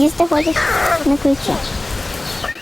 їсти хочеш, не кричи.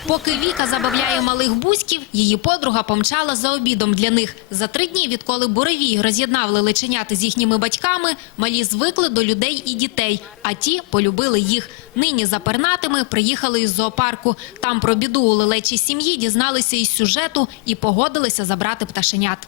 Поки Віка забавляє малих бузьків, її подруга помчала за обідом для них. За три дні, відколи буревій роз'єднав лелеченяти з їхніми батьками, малі звикли до людей і дітей, а ті полюбили їх. Нині за пернатими приїхали із зоопарку. Там про біду у лелечій сім'ї дізналися із сюжету і погодилися забрати пташенят.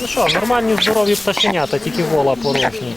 Ну що, нормальні здорові пташенята, тільки вола порожні.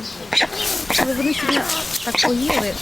Вони сьогодні так поїли.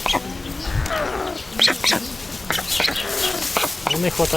Них от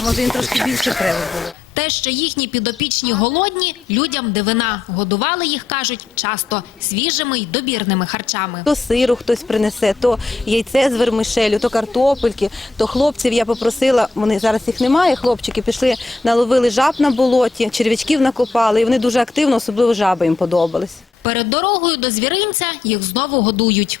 Може, їм трошки більше треба було. Те, що їхні підопічні голодні, людям дивина. Годували їх, кажуть, часто свіжими й добірними харчами. То сиру хтось принесе, то яйце з вермишелю, то картопельки, то хлопців я попросила, вони зараз їх немає, хлопчики пішли, наловили жаб на болоті, черв'ячків накопали, і вони дуже активно, особливо жаби їм подобались. Перед дорогою до звіринця їх знову годують.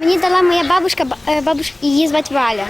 Мені дала моя бабушка, ба- е, бабушка її звати Валя.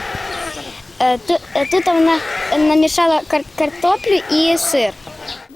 Е, ту- е, Тут вона намішала кар- картоплю і сир.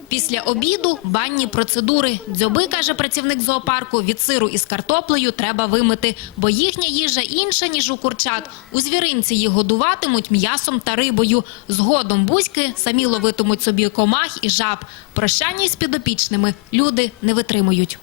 Після обіду банні процедури. Дзьоби, каже працівник зоопарку, від сиру із картоплею треба вимити, бо їхня їжа інша, ніж у курчат. У звіринці їх годуватимуть м'ясом та рибою. Згодом бузьки самі ловитимуть собі комах і жаб. Прощання із підопічними люди не витримують.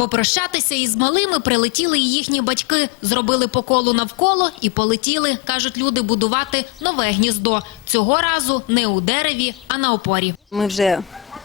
Попрощатися із малими прилетіли і їхні батьки, зробили по колу навколо і полетіли, кажуть люди, будувати нове гніздо. Цього разу не у дереві, а на опорі. Ми вже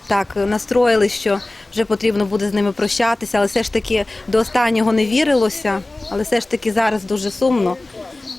так настроїли, що вже потрібно буде з ними прощатися, але все ж таки до останнього не вірилося, але все ж таки зараз дуже сумно.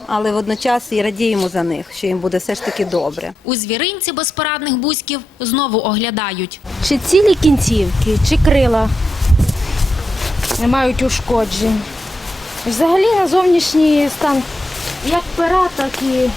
Але водночас і радіємо за них, що їм буде все ж таки добре. У звіринці безпорадних бузьків знову оглядають. Чи цілі кінцівки, чи крила не мають ушкоджень. Взагалі на зовнішній стан як пера, так і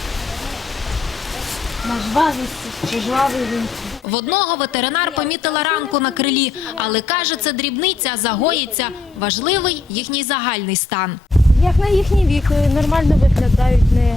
на жвавість чи жвавий він. В одного ветеринар помітила ранку на крилі, але каже, це дрібниця загоїться. Важливий їхній загальний стан. Як на їхній вік е, нормально виглядають, не,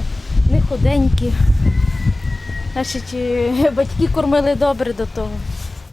не худенькі. Значить, е, батьки кормили добре до того.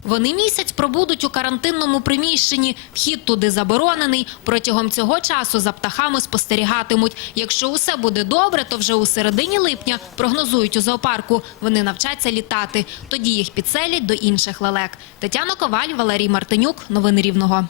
Вони місяць пробудуть у карантинному приміщенні. Вхід туди заборонений. Протягом цього часу за птахами спостерігатимуть. Якщо усе буде добре, то вже у середині липня прогнозують у зоопарку. Вони навчаться літати. Тоді їх підселять до інших лелек. Тетяна Коваль, Валерій Мартинюк. Новини Рівного.